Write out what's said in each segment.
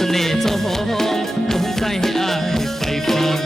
สน่ห์เจ้าหอมดวงใจให้อายไปฟัง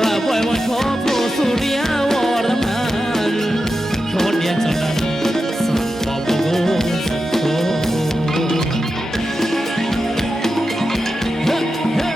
ราบไหววันขอผู้สุริยวรมันขอเดียนเจ้านั้นสั่งบอกโอ้สักโคเฮ้เฮ้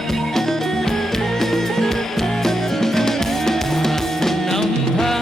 นำพา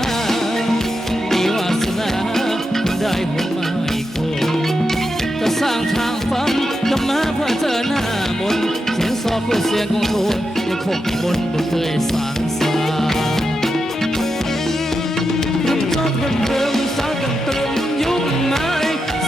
มีวาสนาได้หนมาอีกคจะสร้างทางฝัน กลับมาเพื่อเธอหน้ามนเสียงซอคือเสียงของโทนยังคงบนบ่เคยสางสาคำชอบกันเริมสาวกันเติมยุ่งไม้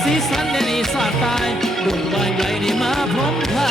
สีสันในนี้สาดตายดวงบานใหญ่นี่มาพร้อมพา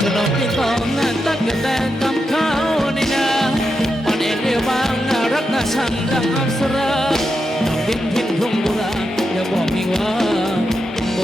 ขนมที่ต้องงานตักกันแดงกับข้าวในนาอ่อนเอ็นเรียวบางน่ารักน่าชังดังอัปสราดินทิ้งทุ่งโบราณอย่าบอกมีว่าโบ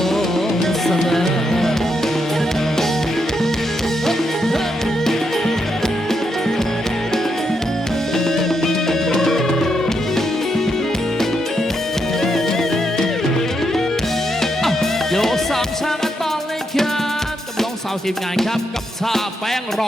สาโยกสามชากันต่อเลยครับกับน้องสาวทีมงานครับ กับชาแป้งรอ